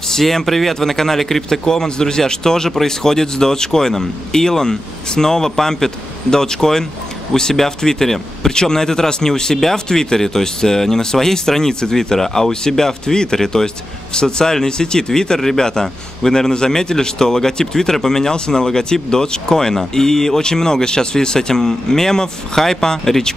Всем привет, вы на канале CryptoCommons, друзья. Что же происходит с Dogecoin? Илон снова пампит Dogecoin у себя в Твиттере. Причем на этот раз не у себя в Твиттере, то есть э, не на своей странице Твиттера, а у себя в Твиттере, то есть в социальной сети Твиттер, ребята. Вы, наверное, заметили, что логотип Твиттера поменялся на логотип Dogecoin. И очень много сейчас в связи с этим мемов, хайпа, Рич.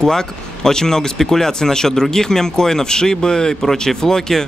Очень много спекуляций насчет других мемкоинов, Шибы и прочие флоки.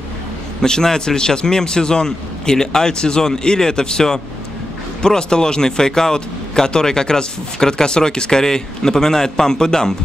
Начинается ли сейчас мем-сезон или альт-сезон, или это все просто ложный fakeout, который как раз в краткосроке скорее напоминает pump и dump.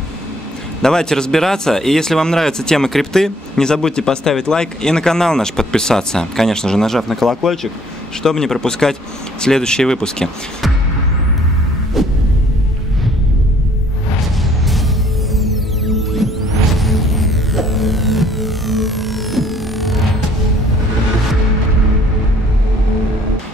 Давайте разбираться, и если вам нравятся темы крипты, не забудьте поставить лайк и на канал наш подписаться, конечно же, нажав на колокольчик, чтобы не пропускать следующие выпуски.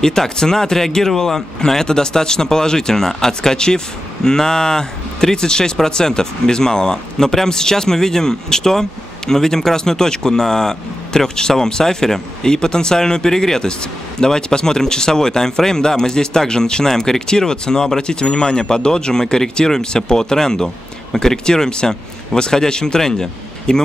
Итак, цена отреагировала на это достаточно положительно, отскочив на 36% без малого. Но прямо сейчас мы видим, что? Мы видим красную точку на трехчасовом сайфере и потенциальную перегретость. Давайте посмотрим часовой таймфрейм. Да, мы здесь также начинаем корректироваться, но обратите внимание, по доджу мы корректируемся по тренду. Мы корректируемся в восходящем тренде. И мы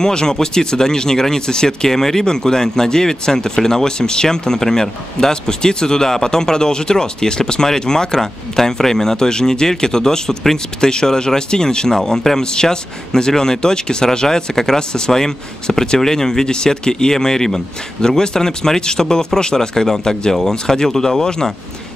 можем опуститься до нижней границы сетки MA Ribbon куда-нибудь на 9 центов или на 8 с чем-то, например. Да, спуститься туда, а потом продолжить рост. Если посмотреть в макро таймфрейме на той же недельке, то Dodge тут, в принципе-то, еще даже расти не начинал. Он прямо сейчас на зеленой точке сражается как раз со своим сопротивлением в виде сетки EMA Ribbon. С другой стороны, посмотрите, что было в прошлый раз, когда он так делал. Он сходил туда ложно,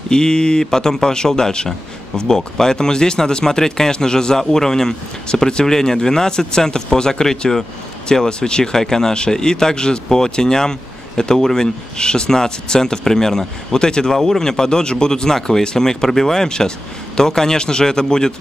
и потом пошел дальше, в бок. Поэтому здесь надо смотреть, конечно же, за уровнем сопротивления 12 центов по закрытию тела свечи Хайканаши и также по теням это уровень 16 центов примерно. Вот эти два уровня по доджу будут знаковые. Если мы их пробиваем сейчас, то, конечно же, это будет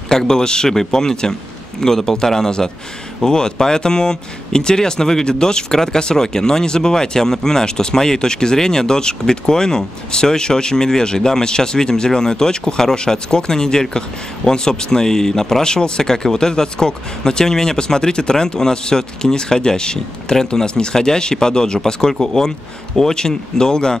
как было с Шибой, помните? Года полтора назад. Вот, поэтому интересно выглядит Dodge в краткосроке. Но не забывайте, я вам напоминаю, что с моей точки зрения Dodge к биткоину все еще очень медвежий. Да, мы сейчас видим зеленую точку, хороший отскок на недельках. Он, собственно, и напрашивался, как и вот этот отскок. Но, тем не менее, посмотрите, тренд у нас все-таки нисходящий. Тренд у нас нисходящий по доджу, поскольку он очень долго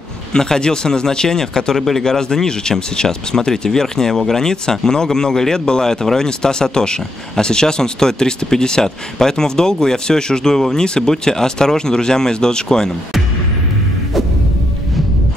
находился на значениях, которые были гораздо ниже, чем сейчас. Посмотрите, верхняя его граница много-много лет была это в районе 100 сатоши, а сейчас он стоит 350. Поэтому в долгу я все еще жду его вниз, и будьте осторожны, друзья мои, с Dogecoin.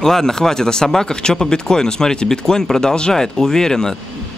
Ладно, хватит о собаках. Что по биткоину? Смотрите, биткоин продолжает уверенно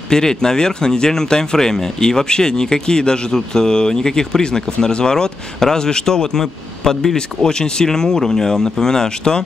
переть наверх на недельном таймфрейме. И вообще никакие даже тут, э, никаких признаков на разворот. Разве что вот мы подбились к очень сильному уровню. Я вам напоминаю, что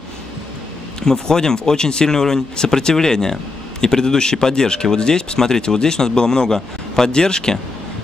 мы входим в очень сильный уровень сопротивления и предыдущей поддержки. Вот здесь, посмотрите, вот здесь у нас было много поддержки,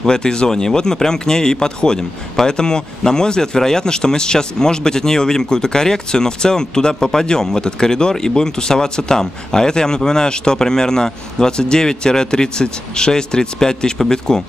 в этой зоне. И вот мы прям к ней и подходим. Поэтому, на мой взгляд, вероятно, что мы сейчас, может быть, от нее увидим какую-то коррекцию, но в целом туда попадем, в этот коридор, и будем тусоваться там. А это, я вам напоминаю, что примерно 29-36-35 тысяч по битку.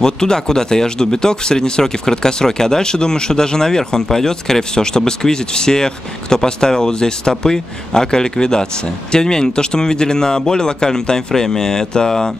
Вот туда куда-то я жду биток в среднесроке, в краткосроке, а дальше думаю, что даже наверх он пойдет, скорее всего, чтобы сквизить всех, кто поставил вот здесь стопы, ака ликвидации. Тем не менее, то, что мы видели на более локальном таймфрейме, это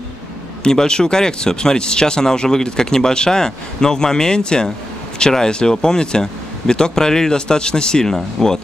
небольшую коррекцию. Посмотрите, сейчас она уже выглядит как небольшая, но в моменте, вчера, если вы помните, биток пролили достаточно сильно. Вот.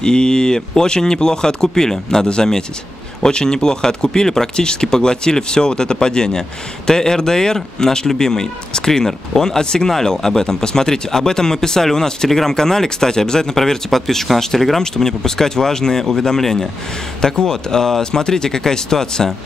И очень неплохо откупили, надо заметить очень неплохо откупили, практически поглотили все вот это падение. ТРДР, наш любимый скринер, он отсигналил об этом. Посмотрите, об этом мы писали у нас в телеграм-канале, кстати, обязательно проверьте подписочку на наш телеграм, чтобы не пропускать важные уведомления. Так вот, э, смотрите, какая ситуация.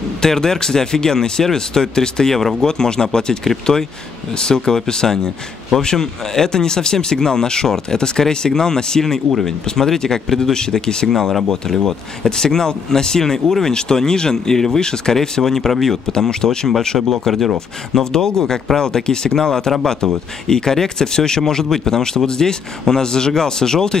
ТРДР, кстати, офигенный сервис, стоит 300 евро в год, можно оплатить криптой, ссылка в описании. В общем, это не совсем сигнал на шорт, это скорее сигнал на сильный уровень. Посмотрите, как предыдущие такие сигналы работали. Вот. Это сигнал на сильный уровень, что ниже или выше, скорее всего, не пробьют, потому что очень большой блок ордеров. Но в долгую, как правило, такие сигналы отрабатывают. И коррекция все еще может быть, потому что вот здесь у нас зажигался желтый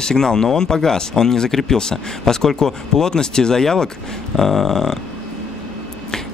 сигнал, но он погас, он не закрепился, поскольку плотности заявок э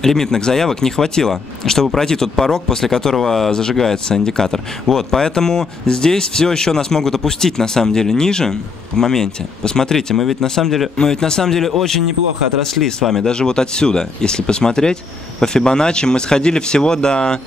лимитных заявок не хватило, чтобы пройти тот порог, после которого зажигается индикатор. Вот, поэтому здесь все еще нас могут опустить на самом деле ниже в моменте. Посмотрите, мы ведь на самом деле, мы ведь на самом деле очень неплохо отросли с вами, даже вот отсюда, если посмотреть по Фибоначчи, мы сходили всего до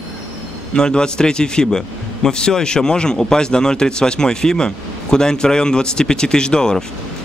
0.23 фибы. Мы все еще можем упасть до 0.38 фибы, куда-нибудь в район 25 тысяч долларов.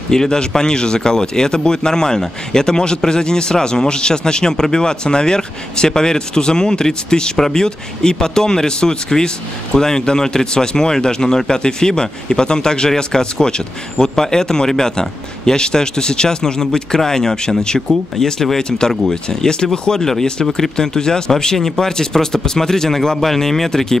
Или даже пониже заколоть. И это будет нормально. Это может произойти не сразу. Мы, может, сейчас начнем пробиваться наверх, все поверят в Тузамун, 30 тысяч пробьют, и потом нарисуют сквиз куда-нибудь до 0.38 или даже на 0.5 фиба, и потом также резко отскочат. Вот поэтому, ребята, я считаю, что сейчас нужно быть крайне вообще на чеку, если вы этим торгуете. Если вы ходлер, если вы криптоэнтузиаст, вообще не парьтесь, просто посмотрите на глобальные метрики и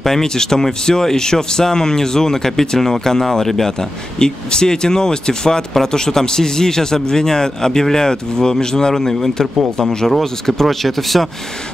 поймите, что мы все еще в самом низу накопительного канала, ребята. И все эти новости, фат, про то, что там СИЗИ сейчас обвиняют, объявляют в международный Интерпол, там уже розыск и прочее, это все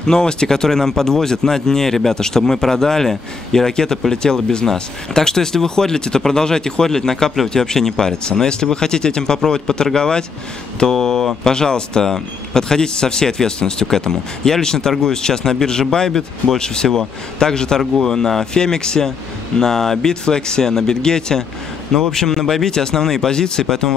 новости, которые нам подвозят на дне, ребята, чтобы мы продали, и ракета полетела без нас. Так что, если вы ходлите, то продолжайте ходлить, накапливать и вообще не париться. Но если вы хотите этим попробовать поторговать, то, пожалуйста, подходите со всей ответственностью к этому. Я лично торгую сейчас на бирже Bybit больше всего. Также торгую на Фемиксе, на Bitflex, на Bitget. Ну, в общем, на Bybit основные позиции, поэтому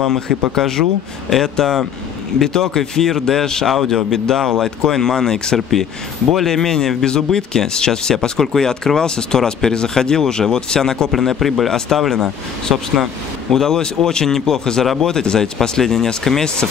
вам их и покажу. Это биток, эфир, Dash, аудио, BitDAO, Litecoin, Mana, XRP. Более-менее в безубытке сейчас все, поскольку я открывался, сто раз перезаходил уже, вот вся накопленная прибыль оставлена. Собственно, удалось очень неплохо заработать за эти последние несколько месяцев.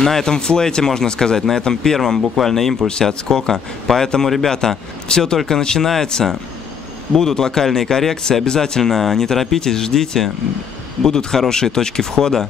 На этом флете, можно сказать, на этом первом буквально импульсе отскока. Поэтому, ребята, все только начинается. Будут локальные коррекции, обязательно не торопитесь, ждите. Будут хорошие точки входа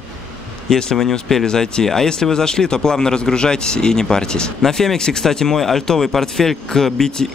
если вы не успели зайти. А если вы зашли, то плавно разгружайтесь и не парьтесь. На Фемиксе, кстати, мой альтовый портфель к BT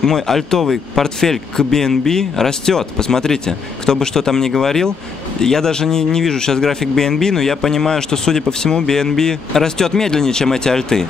мой альтовый портфель к BNB растет. Посмотрите, кто бы что там ни говорил. Я даже не, не вижу сейчас график BNB, но я понимаю, что, судя по всему, BNB растет медленнее, чем эти альты.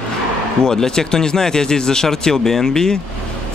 Вот, для тех, кто не знает, я здесь зашортил BNB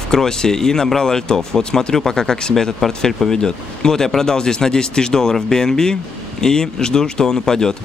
в кроссе и набрал альтов. Вот смотрю пока, как себя этот портфель поведет. Вот я продал здесь на 10 тысяч долларов BNB и жду, что он упадет.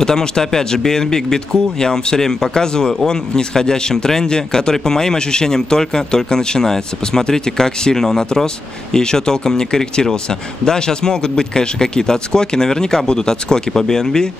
Потому что, опять же, BNB к битку, я вам все время показываю, он в нисходящем тренде, который, по моим ощущениям, только-только начинается. Посмотрите, как сильно он отрос и еще толком не корректировался. Да, сейчас могут быть, конечно, какие-то отскоки, наверняка будут отскоки по BNB,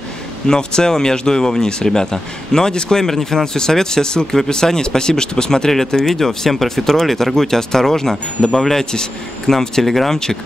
но в целом я жду его вниз, ребята. Но дисклеймер, не финансовый совет, все ссылки в описании. Спасибо, что посмотрели это видео. Всем профитроли, торгуйте осторожно, добавляйтесь к нам в телеграмчик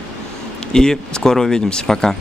и скоро увидимся. Пока.